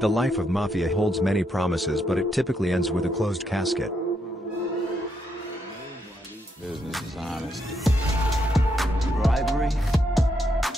The life of mafia holds many promises but it typically ends with a closed casket. Business is honest. Bribery?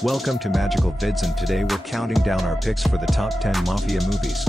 Welcome to Magical Vids and today we're counting down our picks for the top 10 mafia movies.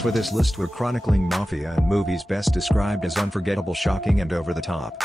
For this list we're chronicling mafia and movies best described as unforgettable shocking and over the top.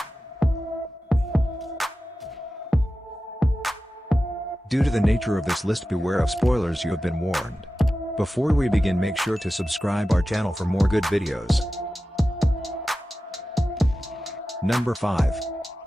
Due to the nature of this list beware of spoilers you have been warned. Before we begin make sure to subscribe our channel for more good videos. Number 5.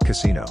Casino.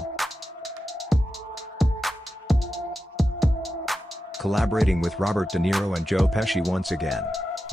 Collaborating with Robert De Niro and Joe Pesci once again,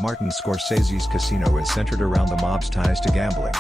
Martin Scorsese's Casino is centered around the mob's ties to gambling.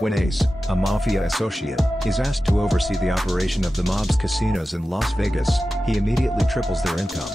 When Ace, a mafia associate, is asked to oversee the operation of the mob's casinos in Las Vegas, he immediately triples their income.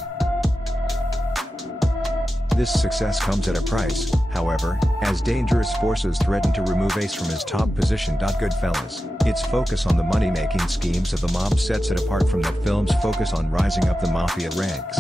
This success comes at a price, however, as dangerous forces threaten to remove Ace from his top position. Goodfellas, its focus on the money-making schemes of the mob sets it apart from that film's focus on rising up the mafia ranks.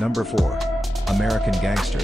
Number 4. American Gangster.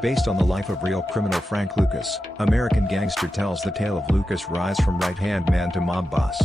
Based on the life of real criminal Frank Lucas, American Gangster tells the tale of Lucas' rise from right-hand man to mob boss.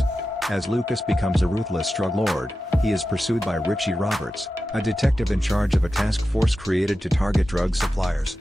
As Lucas becomes a ruthless drug lord, he is pursued by Richie Roberts, a detective in charge of a task force created to target drug suppliers.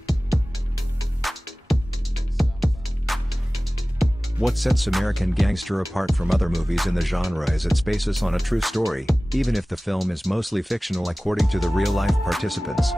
What sets American Gangster apart from other movies in the genre is its basis on a true story, even if the film is mostly fictional according to the real-life participants.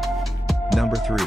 Number 3.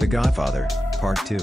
The Godfather, Part 2.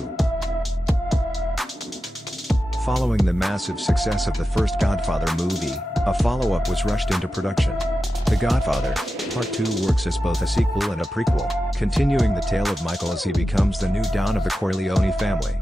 Following the massive success of the first Godfather movie, a follow-up was rushed into production. The Godfather, Part 2 works as both a sequel and a prequel, continuing the tale of Michael as he becomes the new Don of the Corleone family.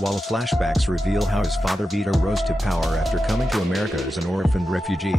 While flashbacks reveal how his father Vito rose to power after coming to America as an orphaned refugee.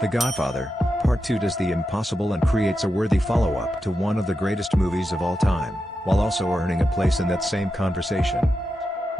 The Godfather, Part 2 does the impossible and creates a worthy follow-up to one of the greatest movies of all time, while also earning a place in that same conversation.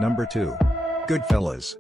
Number 2. Goodfellas.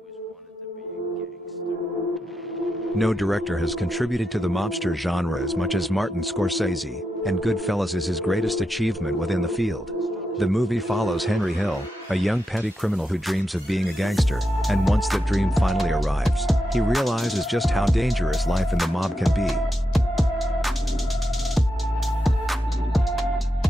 No director has contributed to the mobster genre as much as Martin Scorsese, and Goodfellas is his greatest achievement within the field. The movie follows Henry Hill, a young petty criminal who dreams of being a gangster, and once that dream finally arrives, he realizes just how dangerous life in the mob can be.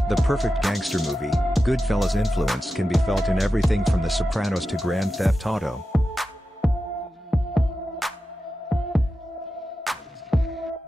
The perfect gangster movie, Goodfellas' influence can be felt in everything from The Sopranos to Grand Theft Auto.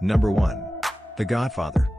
Number 1. The Godfather.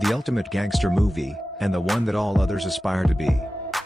The ultimate gangster movie, and the one that all others aspire to be.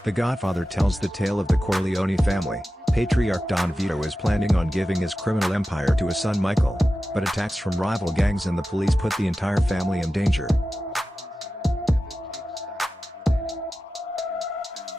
The Godfather tells the tale of the Corleone family. Patriarch Don Vito is planning on giving his criminal empire to his son Michael, but attacks from rival gangs and the police put the entire family in danger.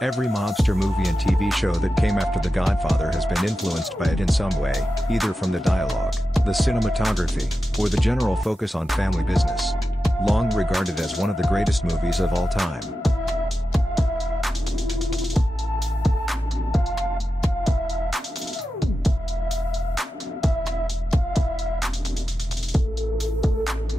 Every mobster movie and TV show that came after The Godfather has been influenced by it in some way, either from the dialogue, the cinematography, or the general focus on family business. Long regarded as one of the greatest movies of all time,